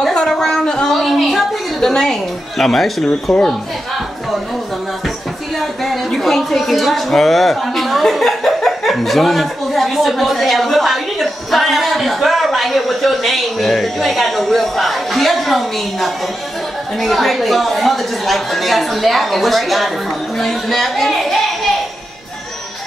Or cut around the um the name. I'm actually recording. Oh, no, I'm not. See, y'all bad You can't take it with you. Alright. I'm zooming. You You supposed to have willpower. You need to find out this girl right here what your name There is. you You ain't got no willpower. Kids don't mean nothing. I mean, My really. mother just liked the name. Got some I where she got it from. You want to use the napkin?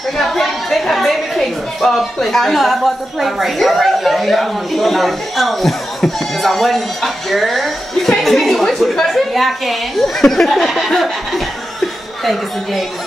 They got baby, they got baby cake uh, plates. I know. I bought the plate. All right, all right, y'all. Oh, Because I wasn't, girl. You can't take it with you, cousin. Yeah, I can. Thank you, Diego.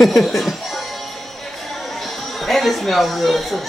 And it smells good too.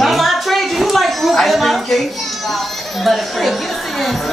Mama, I trade you. You like fruit, Ice Mama? cream cake? Buttercream. Get a cigarette.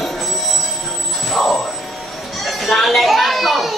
Sound like my coat.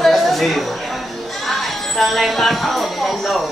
That's the deal. Sound like my coat. They oh, know.